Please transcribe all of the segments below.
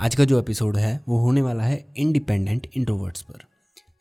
आज का जो एपिसोड है, वो होने वाला है इंडिपेंडेंट इंट्रोवर्ट्स पर।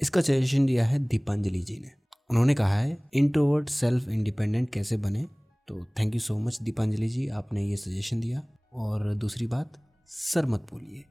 इसका सजेशन दिया है दीपांजलि जी ने। उन्होंने कहा है इंट्रोवर्ट सेल्फ इंडिपेंडेंट कैसे बने? तो thank you so much Deepanjali ji, आपने ये सजेशन दिया। और दूसरी बात, सर मत बोलिए।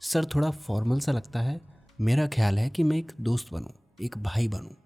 सर थोड़ा फॉर्मल सा लगता है। मेरा ख्याल है कि मैं एक दोस्त बनूँ, एक भाई बनूँ।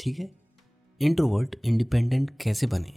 ठीक है? इंट्रोवर्ट इंडिपेंडेंट कैसे बने?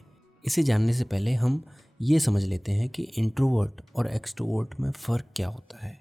इसे जानने से पहले हम ये समझ लेते हैं कि इंट्रोवर्ट और एक्सट्रोवर्ट में फ़र्क क्या होता है।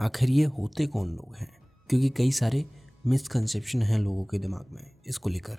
आखिर ये होते कौन लोग हैं? क्योंकि कई सारे मिसकंसेप्शन हैं लोगों के दिमाग में इसको लेकर।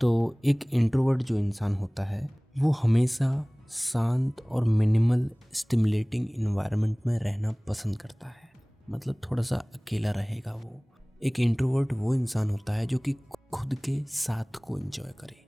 तो एक इंट्रोवर्ट जो इंसान होता है, वो हमेशा शांत और मिनिमल स्टिमुलेटिंग इन्वायरमेंट में रहना पसंद करता है। मतलब थोड़ा सा अकेला रहेगा वो। एक इंट्रोवर्ट वो इंसान होता है जो कि खुद के साथ को एंजॉय करे।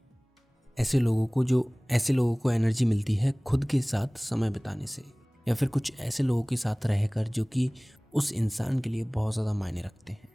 ऐसे लोगों को जो, ऐसे लोगों को एनर्जी मिलती है खुद के साथ समय बिताने से, या फिर कुछ ऐसे लोगों के साथ रहकर जो कि उस इंसान के लिए बहुत ज़्यादा मायने रखते हैं।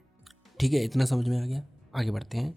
ठीक है, इतना समझ में आ गया? आगे बढ़ते हैं।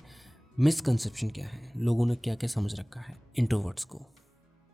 मिसकंसेप्शन क्या है? लोगों ने क्या क्या समझ रखा है? इंट्रोवर्ट्स को।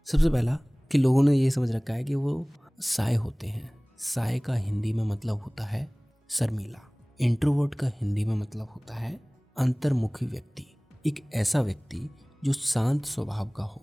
सबसे पहला, कि लोगों ने ये समझ रखा है कि वो साय होते हैं। साय का हिंदी में मतलब होता है शर्मीला। इंट्रोवर्ट का हिंदी में मतलब होता है अंतर्मुखी व्यक्ति। एक ऐसा व्यक्ति जो शांत स्वभाव का हो,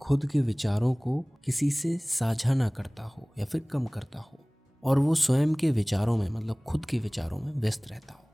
खुद के विचारों को किसी से साझा ना करता हो या फिर कम करता हो, और वो स्वयं के विचारों में मतलब खुद के विचारों में व्यस्त रहता हो।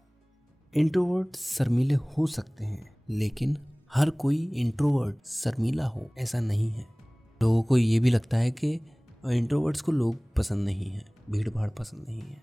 इंट्रोवर्ट शर्मीले हो सकते हैं, लेकिन हर कोई इंट्रोवर्ट शर्मीला हो, ऐसा नहीं है। लोगों को ये भी लगता है कि इंट्रोवर्ट्स को लोग पसंद नहीं है भीड़ भाड़ पसंद नहीं है।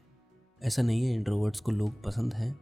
ऐसा नहीं है इंट्रोवर्ट्स को लोग पसंद हैं,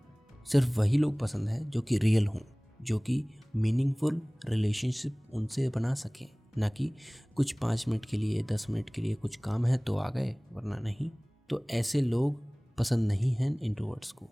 सिर्फ़ वही लोग पसंद हैं जो कि रियल हों, जो कि मीनिंगफुल रिलेशनशिप उनसे बना सकें। ना कि कुछ पाँच मिनट के लिए, दस मिनट के लिए कुछ काम है तो आ गए, वरना नहीं। तो ऐसे लोग पसंद नहीं हैं इंट्रोवर्ट्स को।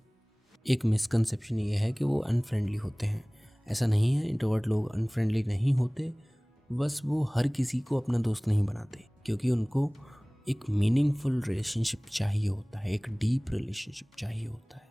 एक मिसकंसेप्शन ये है कि वो अनफ्रेंडली होते हैं। ऐसा नहीं है इंट्रोवर्ट लोग अनफ्रेंडली नहीं होते, बस वो हर किसी को अपना दोस्त नहीं बनाते। क्योंकि उनको एक मीनिंगफुल रिलेशनशिप चाहिए होता है, एक डीप रिलेशनशिप चाहिए होता है।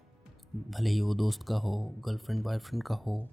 भले ही वो दोस्त का हो गर्लफ्रेंड बॉयफ्रेंड का हो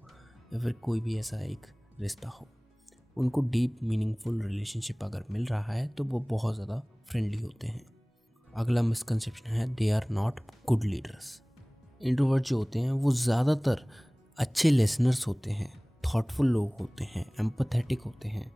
या फिर कोई भी ऐसा एक रिश्ता हो, उनको डीप मीनिंगफुल रिलेशनशिप अगर मिल रहा है तो वो बहुत ज़्यादा फ्रेंडली होते हैं। अगला मिसकंसेप्शन है they are not good leaders introvert जो होते हैं, वो ज़्यादातर अच्छे लेसनर्स होते हैं थॉटफुल लोग होते हैं एम्पथेटिक होते हैं,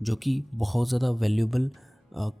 जो कि बहुत ज़्यादा वैल्यूबल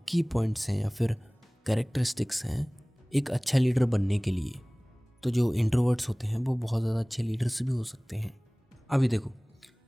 की पॉइंट्स हैं या फिर कैरेक्टरिस्टिक्स हैं एक अच्छा लीडर बनने के लिए। तो जो इंट्रोवर्ट्स होते हैं, वो बहुत ज़्यादा अच्छे लीडर्स भी हो सकते हैं। अभी देखो,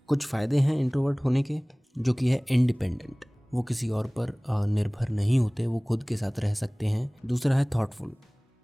कुछ फ़ायदे हैं इंट्रोवर्ट होने के, जो कि है इंडिपेंडेंट वो किसी और पर निर्भर नहीं होते, वो खुद के साथ रह सकते हैं। दूसरा है थॉटफुल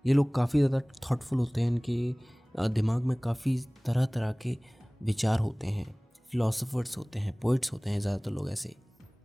ये लोग काफ़ी ज़्यादा थॉटफुल होते हैं, इनके दिमाग में काफ़ी तरह तरह के विचार होते हैं। फिलोसफर्स होते हैं पोइट्स होते हैं ज़्यादातर लोग ऐसे।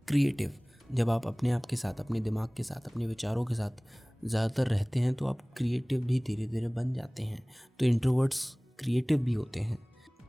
क्रिएटिव जब आप अपने आप के साथ, अपने दिमाग के साथ, अपने विचारों के साथ ज़्यादातर रहते हैं तो आप क्रिएटिव भी धीरे धीरे बन जाते हैं। तो इंट्रोवर्ट्स क्रिएटिव भी होते हैं।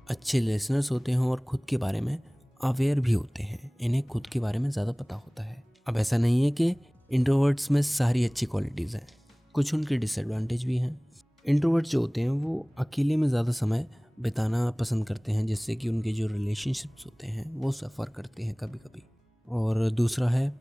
अच्छे लिसनर्स होते हैं और ख़ुद के बारे में अवेयर भी होते हैं। इन्हें खुद के बारे में ज़्यादा पता होता है। अब ऐसा नहीं है कि इंट्रोवर्ट्स में सारी अच्छी क्वालिटीज़ हैं। कुछ उनके डिसएडवांटेज भी हैं। इंट्रोवर्ट्स जो होते हैं, वो अकेले में ज़्यादा समय बिताना पसंद करते हैं, जिससे कि उनके जो रिलेशनशिप्स होते हैं, वो सफ़र करते हैं कभी कभी और दूसरा है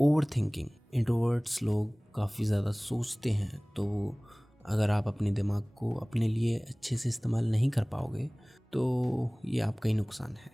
ओवर थिंकिंग इंट्रोवर्ट्स लोग काफ़ी ज़्यादा सोचते हैं तो अगर आप अपने दिमाग को अपने लिए अच्छे से इस्तेमाल नहीं कर पाओगे तो ये आपका ही नुकसान है।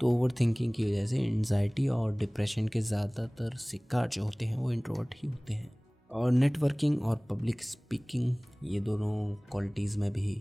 तो ओवर थिंकिंग की वजह से एनजाइटी और डिप्रेशन के ज़्यादातर शिकार जो होते हैं, वो इंट्रोवर्ट ही होते हैं। और नेटवर्किंग और पब्लिक स्पीकिंग ये दोनों क्वालिटीज़ में भी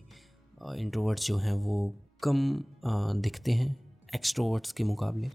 इंट्रोवर्ट्स जो हैं, वो कम दिखते हैं एक्सट्रोवर्ट्स के मुकाबले।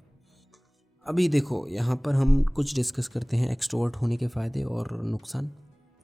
अभी देखो, यहाँ पर हम कुछ डिस्कस करते हैं एक्सट्रोवर्ट होने के फ़ायदे और नुकसान।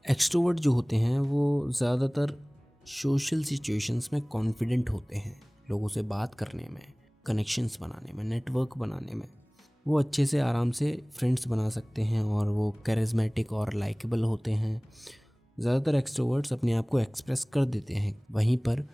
एक्सट्रोवर्ट जो होते हैं, वो ज़्यादातर सोशल सिचुएशंस में कॉन्फिडेंट होते हैं लोगों से बात करने में कनेक्शंस बनाने में नेटवर्क बनाने में। वो अच्छे से आराम से फ्रेंड्स बना सकते हैं और वो कैरिज्मेटिक और लाइकेबल होते हैं। ज़्यादातर एक्सट्रोवर्ड्स अपने आप को एक्सप्रेस कर देते हैं। वहीं पर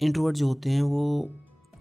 इंट्रोवर्ट जो होते हैं, वो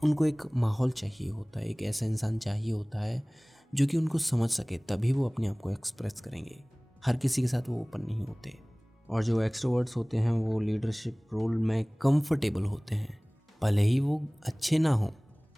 उनको एक माहौल चाहिए होता है, एक ऐसा इंसान चाहिए होता है, जो कि उनको समझ सके, तभी वो अपने आप को एक्सप्रेस करेंगे। हर किसी के साथ वो ओपन नहीं होते। और जो एक्सट्रोवर्ड्स होते हैं, वो लीडरशिप रोल में कंफर्टेबल होते हैं। भले ही वो अच्छे ना हों,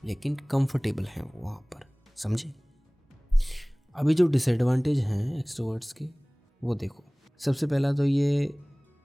लेकिन कंफर्टेबल हैं वो वहाँ पर, समझे? अभी जो डिसएडवांटेज हैं एक्सट्रोवर्ट्स के, वो देखो। सबसे पहला तो ये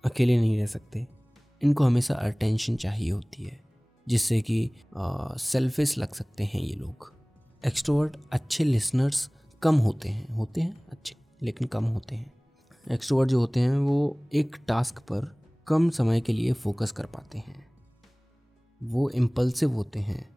अकेले नहीं रह सकते। इनको हमेशा अटेंशन चाहिए होती है, जिससे कि सेल्फिश लग सकते हैं ये लोग। एक्सट्रोवर्ट अच्छे लिसनर्स कम होते हैं होते हैं अच्छे, लेकिन कम होते हैं। एक्सट्रोवर्ट जो होते हैं, वो एक टास्क पर कम समय के लिए फोकस कर पाते हैं। वो इम्पल्सिव होते हैं।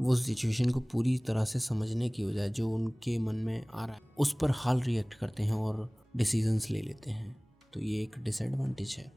वो सिचुएशन को पूरी तरह से समझने की वजह जो उनके मन में आ रहा है, उस पर हाल रिएक्ट करते हैं और डिसीजंस ले लेते हैं। तो ये एक डिसएडवांटेज है।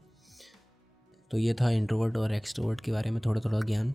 तो ये था इंट्रोवर्ट और एक्सट्रोवर्ट के बारे में थोड़ा थोड़ा ज्ञान।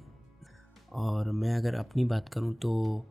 और मैं अगर अपनी बात करूँ तो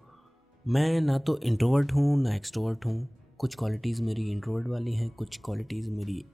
मैं ना तो इंट्रोवर्ट हूँ, ना एक्सट्रोवर्ट हूँ। कुछ क्वालिटीज़ मेरी इंट्रोवर्ट वाली हैं, कुछ क्वालिटीज़ मेरी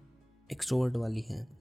एक्सट्रोवर्ट वाली हैं।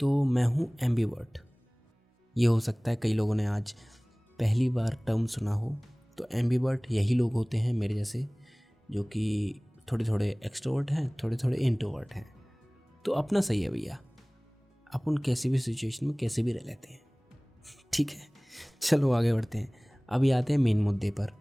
तो मैं हूँ एम्बीवर्ट ये हो सकता है कई लोगों ने आज पहली बार टर्म सुना हो। तो एम्बीवर्ट यही लोग होते हैं मेरे जैसे, जो कि थोड़े थोड़े एक्सट्रोवर्ट हैं थोड़े थोड़े इंट्रोवर्ट हैं। तो अपना सही है भैया। अपन कैसी भी सिचुएशन में कैसे भी रह लेते हैं। ठीक है? चलो आगे बढ़ते हैं। अभी आते हैं मेन मुद्दे पर।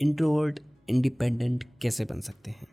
इंट्रोवर्ट इंडिपेंडेंट कैसे बन सकते हैं?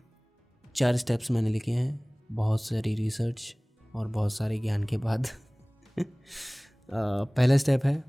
चार स्टेप्स मैंने लिखे हैं, बहुत सारी रिसर्च और बहुत सारे ज्ञान के बाद। पहला स्टेप है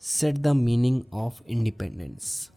set the meaning of independence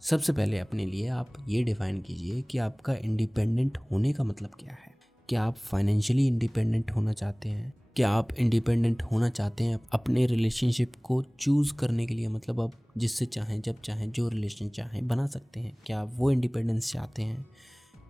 सबसे पहले अपने लिए आप ये डिफ़ाइन कीजिए कि आपका इंडिपेंडेंट होने का मतलब क्या है? क्या आप फाइनेंशियली इंडिपेंडेंट होना चाहते हैं? क्या आप इंडिपेंडेंट होना चाहते हैं, अपने रिलेशनशिप को चूज़ करने के लिए मतलब आप जिससे चाहें, जब चाहें, जो रिलेशन चाहें, बना सकते हैं। क्या आप वो इंडिपेंडेंस चाहते हैं?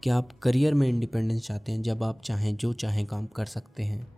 क्या आप करियर में इंडिपेंडेंस चाहते हैं, जब आप चाहें, जो चाहें, काम कर सकते हैं?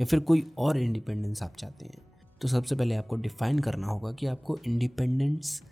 या फिर कोई और इंडिपेंडेंस आप चाहते हैं? तो सबसे पहले आपको डिफाइन करना होगा कि आपको इंडिपेंडेंस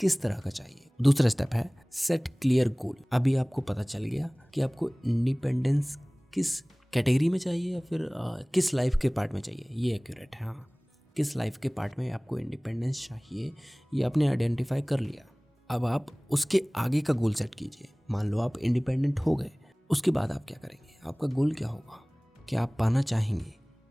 किस तरह का चाहिए। दूसरा स्टेप है सेट क्लियर गोल अभी आपको पता चल गया कि आपको इंडिपेंडेंस किस कैटेगरी में चाहिए या फिर आ, किस लाइफ के पार्ट में चाहिए? ये एक्यूरेट है। हाँ। किस लाइफ के पार्ट में आपको इंडिपेंडेंस चाहिए ये आपने आइडेंटिफाई कर लिया। अब आप उसके आगे का गोल सेट कीजिए। मान लो आप इंडिपेंडेंट हो गए। उसके बाद आप क्या करेंगे? आपका गोल क्या होगा? क्या आप पाना चाहेंगे?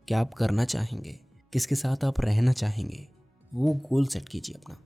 क्या आप करना चाहेंगे? किसके साथ आप रहना चाहेंगे? वो गोल सेट कीजिए अपना।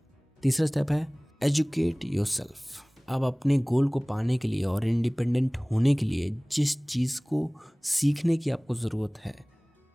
तीसरा स्टेप है एजुकेट योर सेल्फ अब अपने गोल को पाने के लिए और इंडिपेंडेंट होने के लिए जिस चीज़ को सीखने की आपको ज़रूरत है,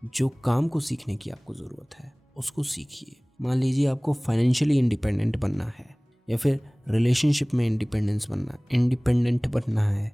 जो काम को सीखने की आपको ज़रूरत है, उसको सीखिए। मान लीजिए आपको फाइनेंशियली इंडिपेंडेंट बनना है या फिर रिलेशनशिप में इंडिपेंडेंस बनना इंडिपेंडेंट बनना है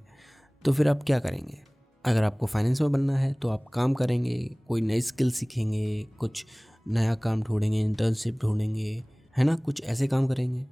तो फिर आप क्या करेंगे? अगर आपको फाइनेंस में बनना है तो आप काम करेंगे, कोई नई स्किल सीखेंगे, कुछ नया काम ढूंढेंगे इंटर्नशिप ढूंढेंगे, है ना? कुछ ऐसे काम करेंगे।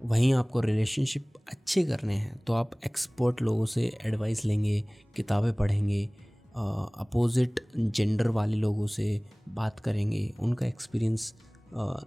वहीं आपको रिलेशनशिप अच्छे करने हैं तो आप एक्सपर्ट लोगों से एडवाइस लेंगे, किताबें पढ़ेंगे अपोजिट जेंडर वाले लोगों से बात करेंगे, उनका एक्सपीरियंस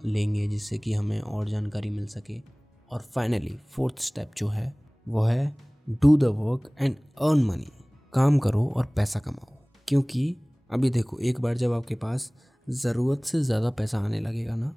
लेंगे जिससे कि हमें और जानकारी मिल सके। और फाइनली फोर्थ स्टेप जो है, वो है do the work and earn money काम करो और पैसा कमाओ। क्योंकि अभी देखो, एक बार जब आपके पास ज़रूरत से ज़्यादा पैसा आने लगेगा ना,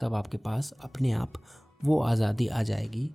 तब आपके पास अपने आप वो आज़ादी आ जाएगी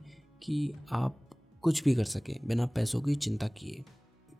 कि आप कुछ भी कर सकें, बिना पैसों की चिंता किए।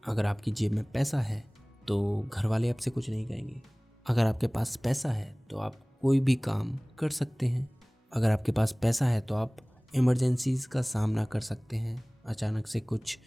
अगर आपकी जेब में पैसा है तो घर वाले आपसे कुछ नहीं कहेंगे। अगर आपके पास पैसा है तो आप कोई भी काम कर सकते हैं। अगर आपके पास पैसा है तो आप इमरजेंसीज़ का सामना कर सकते हैं। अचानक से कुछ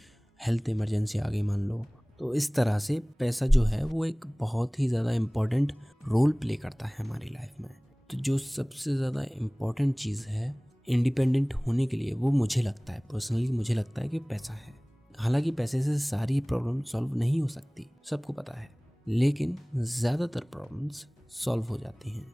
हेल्थ इमरजेंसी आ गई, मान लो। तो इस तरह से पैसा जो है, वो एक बहुत ही ज़्यादा इंपॉर्टेंट रोल प्ले करता है हमारी लाइफ में। तो जो सबसे ज़्यादा इंपॉर्टेंट चीज़ है इंडिपेंडेंट होने के लिए वो मुझे लगता है पर्सनली मुझे लगता है कि पैसा है। हालाँकि पैसे से सारी प्रॉब्लम सॉल्व नहीं हो सकती, सबको पता है। लेकिन ज़्यादातर प्रॉब्लम्स सॉल्व हो जाती हैं।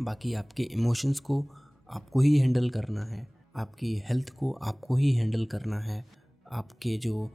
बाकी आपके इमोशंस को आपको ही हैंडल करना है, आपकी हेल्थ को आपको ही हैंडल करना है, आपके जो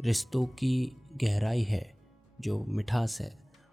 रिश्तों की गहराई है, जो मिठास है,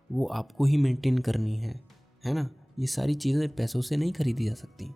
वो आपको ही मेंटेन करनी है है ना? ये सारी चीज़ें पैसों से नहीं खरीदी जा सकती।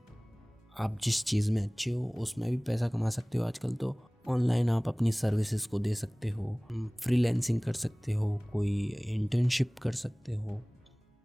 आप जिस चीज़ में अच्छे हो, उसमें भी पैसा कमा सकते हो आजकल तो। ऑनलाइन आप अपनी सर्विसेज़ को दे सकते हो फ्रीलैंसिंग कर सकते हो, कोई इंटर्नशिप कर सकते हो।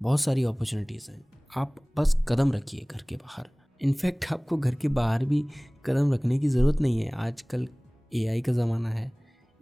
बहुत सारी अपॉर्चुनिटीज़ हैं। आप बस कदम रखिए घर के बाहर। इनफैक्ट आपको घर के बाहर भी कदम रखने की ज़रूरत नहीं है। आजकल एआई का ज़माना है।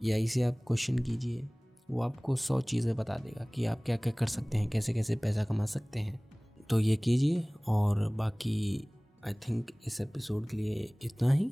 एआई से आप क्वेश्चन कीजिए। वो आपको सौ चीज़ें बता देगा कि आप क्या क्या कर सकते हैं कैसे कैसे पैसा कमा सकते हैं। तो ये कीजिए और बाकी आई थिंक इस एपिसोड के लिए इतना ही।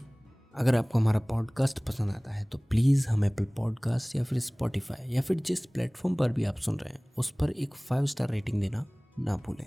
अगर आपको हमारा पॉडकास्ट पसंद आता है तो प्लीज़ हम एप्पल पॉडकास्ट या फिर स्पॉटिफाई या फिर जिस प्लेटफॉर्म पर भी आप सुन रहे हैं, उस पर एक फाइव स्टार रेटिंग देना ना भूलें।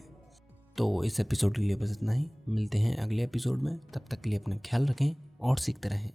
तो इस एपिसोड के लिए बस इतना ही। मिलते हैं अगले एपिसोड में। तब तक के लिए अपना ख्याल रखें और सीखते रहें।